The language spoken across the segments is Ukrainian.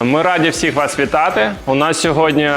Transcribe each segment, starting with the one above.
Ми раді всіх вас вітати. У нас сьогодні е,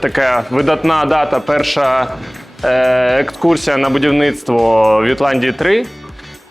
така видатна дата, перша е, екскурсія на будівництво в Ютландії 3.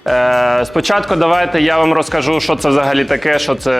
Е, спочатку давайте я вам розкажу, що це взагалі таке, що це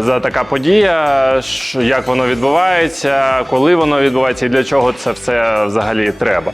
за така подія, що- як воно відбувається, коли воно відбувається і для чого це все взагалі треба.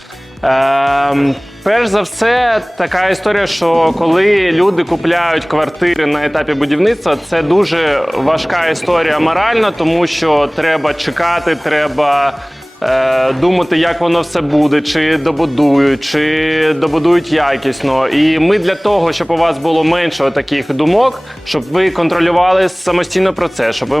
Ем, перш за все, така історія, що коли люди купляють квартири на етапі будівництва, це дуже важка історія морально, тому що треба чекати, треба. е, Думати, як воно все буде, чи добудують, чи добудують якісно. І ми для того, щоб у вас було менше таких думок, щоб ви контролювали самостійно процес, щоб ви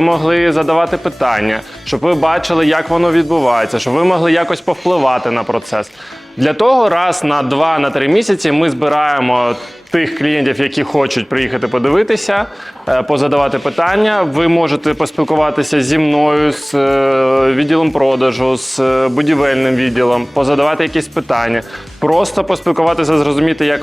могли задавати питання, щоб ви бачили, як воно відбувається, щоб ви могли якось повпливати на процес. Для того раз на два на три місяці ми збираємо тих клієнтів, які хочуть приїхати подивитися, е, позадавати питання. Ви можете поспілкуватися зі мною, з е, відділом продажу, з е, будівельним відділом, позадавати якісь питання, просто поспілкуватися, зрозуміти, як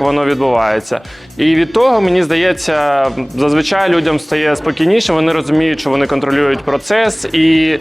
воно відбувається. І від того, мені здається, зазвичай людям стає спокійніше, вони розуміють, що вони контролюють процес. І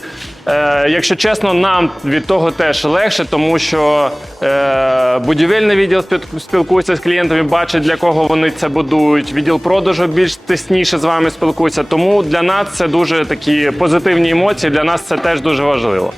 е, якщо чесно, нам від того теж легше, тому що е, будівельний відділ спіл- спілкується з клієнтами, бачить, для кого вони це будують. Відділ продажу більш тисніше з вами спілкується. Тому для нас це дуже такі позитивні емоції. Для нас це теж дуже важливо.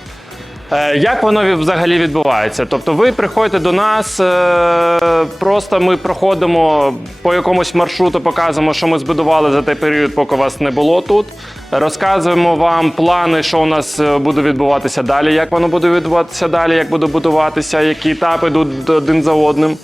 Е, Як воно взагалі відбувається? Тобто ви приходите до нас, е, просто ми проходимо по якомусь маршруту, показуємо, що ми збудували за той період, поки вас не було тут. Розказуємо вам плани, що у нас е, буде відбуватися далі, як воно буде відбуватися далі, як буде будуватися, які етапи йдуть один за одним.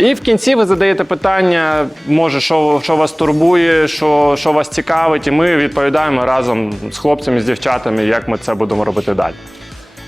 І в кінці ви задаєте питання, може, що, що вас турбує, що, що вас цікавить, і ми відповідаємо разом з хлопцями, з дівчатами, як ми це будемо робити далі.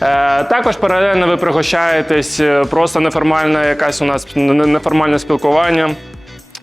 Е, Також паралельно ви пригощаєтесь, е, просто неформальне якась у нас неформальне спілкування.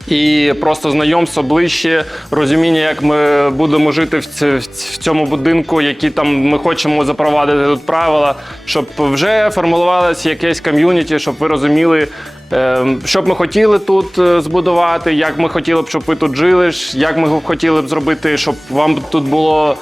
І просто знайомство ближче, розуміння, як ми будемо жити в цьому будинку, які там ми хочемо запровадити тут правила, щоб вже формулювалося якесь ком'юніті, щоб ви розуміли, е, що б ми хотіли тут збудувати, як ми хотіли б, щоб ви тут жили, як ми хотіли б зробити, щоб вам тут було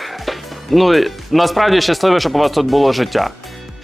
ну насправді щасливе, щоб у вас тут було життя.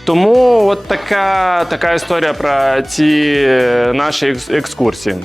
Тому от така, така історія про ці е, наші екскурсії.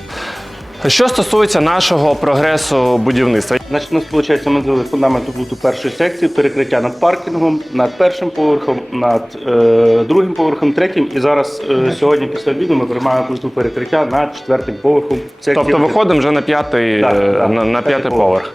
Що стосується нашого прогресу будівництва, Значить, у нас виходить, ми зробили фундамент побуту першої секції, перекриття над паркінгом, над першим поверхом, над е, другим поверхом, третім. І зараз е, сьогодні після обіду ми приймаємо плиту перекриття над четвертим поверхом. секції. тобто виходимо вже на п'ятий, Так, е, так, на, на п'ятий п'ятий поверх.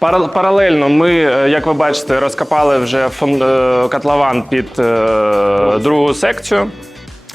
Пара- Паралельно ми, е, як ви бачите, розкопали вже фон- е, котлован під е, другу секцію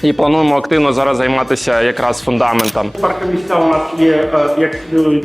і плануємо активно зараз займатися якраз фундаментом. Паркомісця у нас є е, як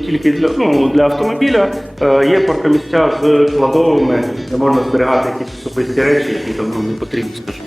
тільки для, ну, для автомобіля, е, є паркомісця з кладовими, де можна зберігати якісь особисті речі, які там ну, не потрібні, скажімо.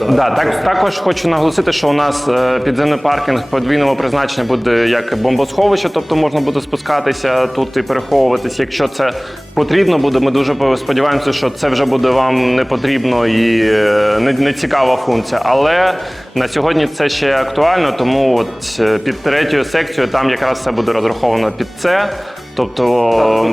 Да, так, також хочу наголосити, що у нас е, підземний паркінг подвійного призначення буде як бомбосховище, тобто можна буде спускатися тут і переховуватись. Якщо це потрібно буде, ми дуже сподіваємося, що це вже буде вам не потрібно і е, не, не цікава функція. Але на сьогодні це ще актуально, тому от е, під третьою секцією там якраз все буде розраховано під це. Тобто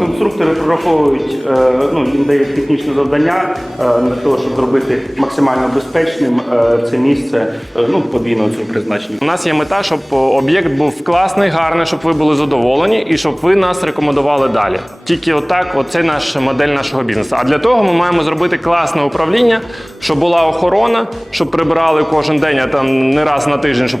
Конструктори прораховують, е, ну, їм дають технічне завдання е, для того, щоб зробити максимально безпечним е, це місце ну, подвійного цього призначення. У нас є мета, щоб об'єкт був класний, гарний, щоб ви були задоволені і щоб ви нас рекомендували далі. Тільки отак, оце наша модель нашого бізнесу. А для того ми маємо зробити класне управління, щоб була охорона, щоб прибирали кожен день, а там не раз на тиждень, щоб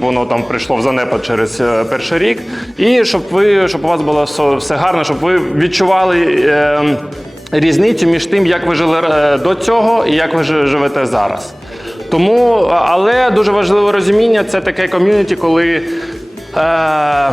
воно там прийшло в занепад через перший рік. І щоб ви, щоб у вас було все, все гарно, щоб ви відчували. Е, Різницю між тим, як ви жили е, до цього і як ви живете зараз. Тому, але дуже важливе розуміння це таке ком'юніті, коли, е,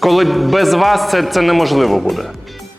коли без вас це, це неможливо буде.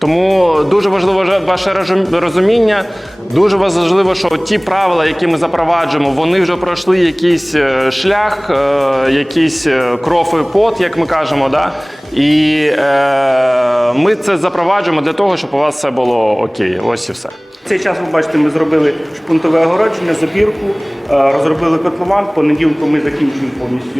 Тому дуже важливо ваше розуміння. Дуже важливо, що ті правила, які ми запроваджуємо, вони вже пройшли якийсь е, шлях, е, якийсь е, кров і пот, як ми кажемо. Да? І е, ми це запроваджуємо для того, щоб у вас все було окей. Ось і все. Цей час ви бачите, ми зробили шпунтове огородження, забірку, розробили котлован. Понеділку ми закінчуємо повністю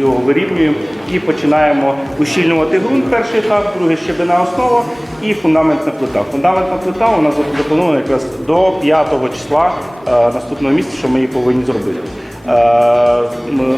його вирівнюємо і починаємо ущільнювати ґрунт. Перший етап, другий щебена основа. І фундаментна плита. Фундаментна плита у нас запланована якраз до 5 числа е, наступного місяця, що ми її повинні зробити. Е,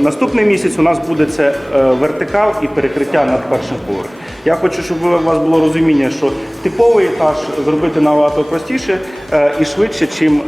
Наступний місяць у нас буде це е, вертикал і перекриття над першим поверхом. Я хочу, щоб у вас було розуміння, що типовий етаж зробити набагато простіше е, і швидше, ніж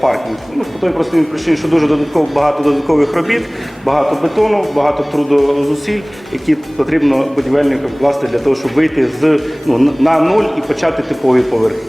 паркінг. Ну, по той простій причині, що дуже додатково багато додаткових робіт, багато бетону, багато трудозусиль, які потрібно будівельникам вкласти для того, щоб вийти з ну, на нуль і почати типові поверхи.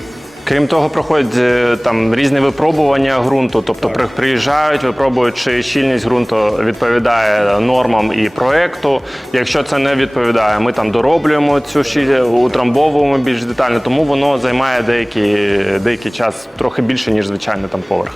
Крім того, проходять е, там різні випробування ґрунту, тобто при- приїжджають, випробують, чи щільність ґрунту відповідає нормам і проекту. Якщо це не відповідає, ми там дороблюємо цю щіль, утрамбовуємо більш детально, тому воно займає деякий, деякий час трохи більше, ніж звичайний там поверх.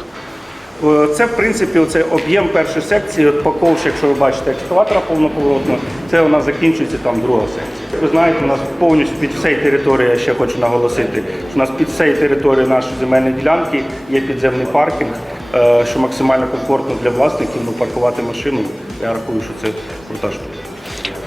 Е, Це, в принципі, цей об'єм першої секції. От по ковш, якщо ви бачите екскаватора повноповоротного, це у нас закінчується там друга секція. Ви знаєте, у нас повністю під всією територією, я ще хочу наголосити, що у нас під всією територією нашої земельної ділянки є підземний паркінг, е, що максимально комфортно для власників ну, паркувати машину. Я рахую, що це крута штука.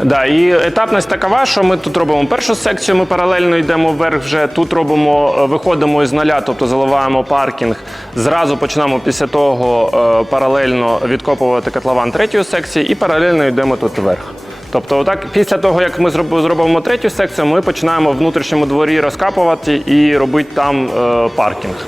Да, і етапність такова, що ми тут робимо першу секцію, ми паралельно йдемо вверх вже. Тут робимо, е, виходимо із нуля, тобто заливаємо паркінг. Зразу починаємо після того е, паралельно відкопувати котлован третьої секції і паралельно йдемо тут вверх. Тобто, отак, після того, як ми зробимо третю секцію, ми починаємо в внутрішньому дворі розкапувати і робити там е, паркінг.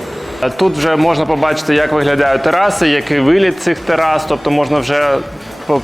Тут вже можна побачити, як виглядають тераси, який виліт цих терас, тобто можна вже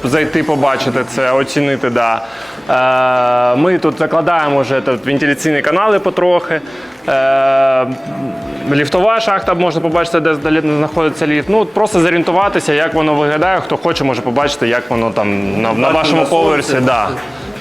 зайти, побачити це, оцінити. Да. Е, ми тут закладаємо вже тут вентиляційні канали потрохи. Е, ліфтова шахта можна побачити, де знаходиться ліфт. Ну, просто зорієнтуватися, як воно виглядає. Хто хоче, може побачити, як воно там на, на вашому поверсі. Да.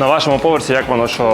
На вашому поверсі, як воно що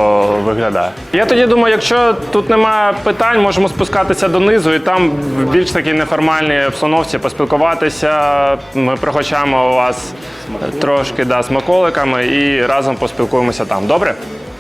виглядає. Я тоді думаю, якщо тут немає питань, можемо спускатися донизу і там в більш такій неформальній обстановці поспілкуватися. Ми пригощаємо вас трошки да, смаколиками і разом поспілкуємося там. Добре?